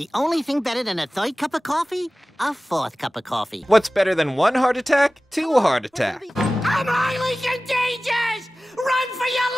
The only thing better than a third cup of coffee? A fourth cup of coffee. What's better than one heart attack? Two oh, heart attacks. I'm highly contagious! Run for your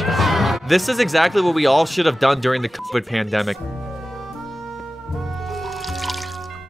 life! This is exactly what we all should have done during the COVID pandemic.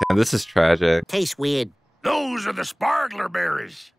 Damn, this is tragic. Tastes weird. Those are the sparkler berries.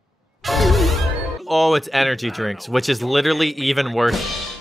Oh, it's energy drinks, which is literally even worse.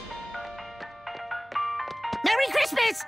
Merry Christmas!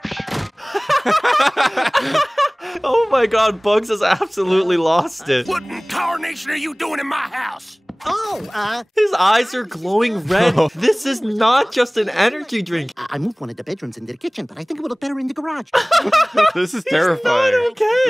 Oh my god, Bugs has absolutely lost it. What in tarnation are you doing in my house? Oh, uh, His eyes are glowing red. This is not just an energy drink. I I moved one of the bedrooms into the kitchen, but I think it would look better in the garage. this is Not terrifying. okay.